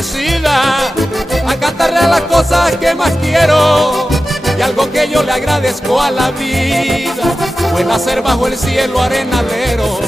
vida, a cantarle a las cosas que más quiero y algo que yo le agradezco a la vida fue nacer bajo el cielo arenalero.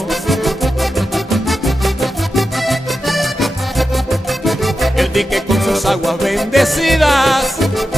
El dique con sus aguas bendecidas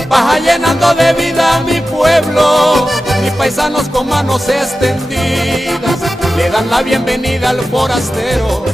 baja llenando de vida a mi pueblo, mis paisanos con manos extendidas le dan la bienvenida al forastero.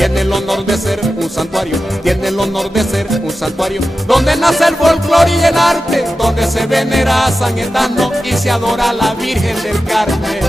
Tiene el honor de ser un santuario, tiene el honor de ser un santuario, donde nace el folclore y el arte, donde se venera a San Etano y se adora a la Virgen del Carmen.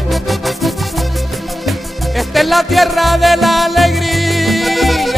Esta es la tierra de la alegría,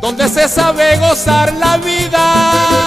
donde se sabe gozar la vida.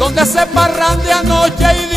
donde se parrandea noche y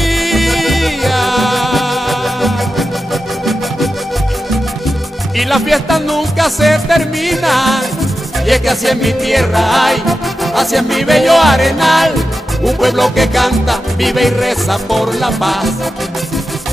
Y la fiesta nunca se termina. Y es que así es mi tierra, hay, así es mi bello arenal. Un pueblo que canta, vive y reza por la paz.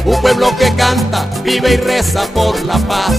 Un pueblo que canta, vive y reza por la paz.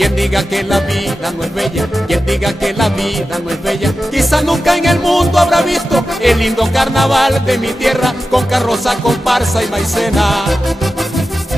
Quien diga que la vida no es bella, quien diga que la vida no es bella, quizá nunca en el mundo habrá visto el lindo carnaval de mi tierra con carroza, comparsa y maicena.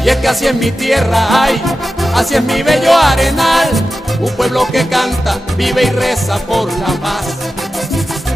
Y es que así es mi tierra, ay, así es mi bello arenal, un pueblo que canta, vive y reza por la paz.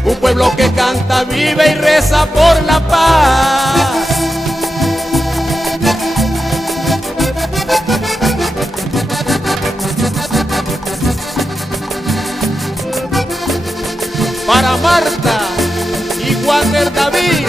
Un pueblo que canta, vive y reza por la paz. Para Marta y Wander David,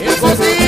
el Cotín.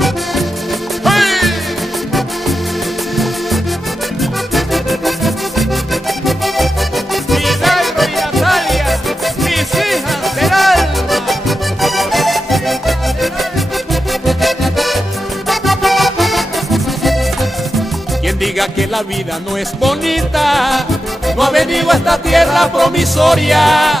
Que la vida no es bonita, no ha venido a esta tierra promisoria,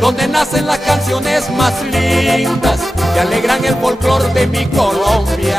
donde nacen las canciones más lindas que alegran el folclor de mi Colombia.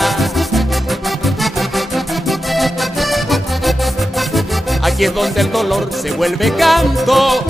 Aquí es donde el dolor se vuelve canto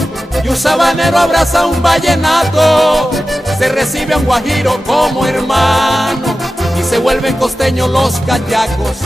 y un sabanero abraza un vallenato. Se recibe a un guajiro como hermano y se vuelven costeños los callacos.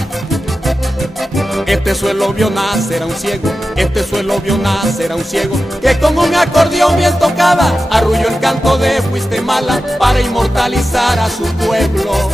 Este suelo vio nacer a un ciego, este suelo vio nacer a un ciego, que con un acordeón bien tocada arrulló el canto de Fuiste Mala para inmortalizar a su pueblo.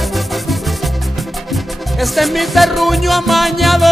Este es mi terruño amañador.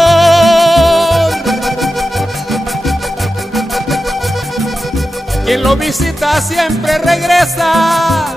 Quien lo visita siempre regresa.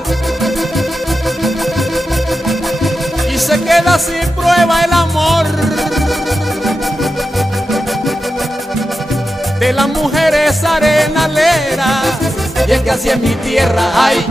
Y se queda sin prueba el amor. De las mujeres arenaleras. Y es que así es mi tierra, ay,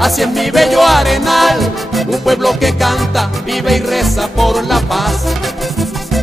así es mi bello arenal. Un pueblo que canta, vive y reza por la paz.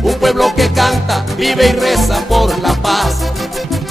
Un pueblo que canta, vive y reza por la paz.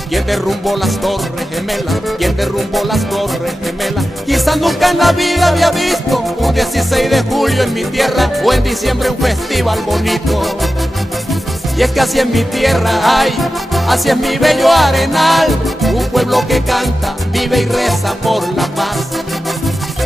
Quien derrumbó las torres gemelas, quien derrumbó las torres gemelas. Quizás nunca en la vida había visto un 16 de julio en mi tierra o en diciembre un festival bonito. Y es que así es mi tierra, ay, así es mi bello arenal. Un pueblo que canta, vive y reza por la paz.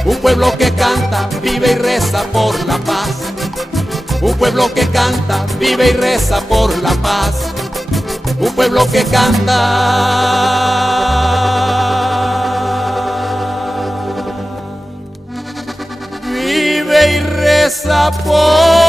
Un pueblo que canta, vive y reza por la paz. Un pueblo que canta, vive y reza por la paz. Un pueblo que canta. Vive y reza por.